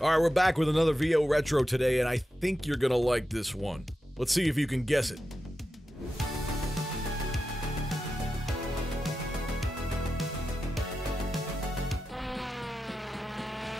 All right, we're back with another VO Retro today, and I think you're going to like this one. Let's see if you can guess it.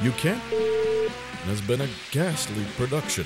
You can't. has been a ghastly production.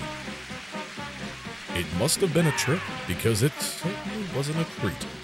It must have been a trip because it certainly wasn't a treat.